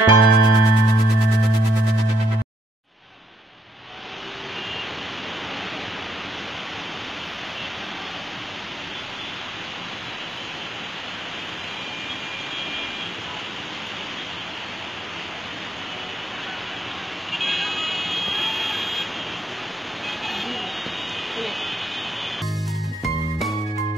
you